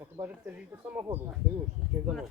А хіба ж це ж до самого году, стоїш, чи до нас?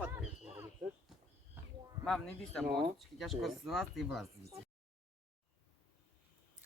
Мам, не бійся, Ну, бо тяжко ну. злазити і влазити звідси.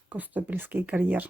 Костопільський кар'єр.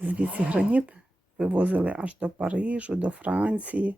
Звідси граніт вивозили аж до Парижу, до Франції,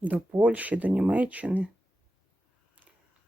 до Польщі, до Німеччини.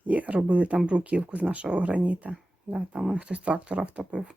І робили там бруківку з нашого граніта. Да, там хтось трактора втопив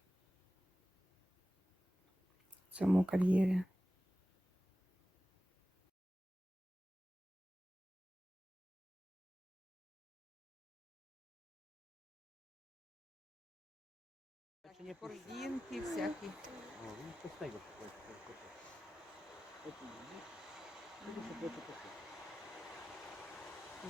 в цьому кар'єрі. Корзинки всякі.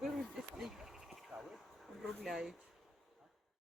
Беруть десь обробляють.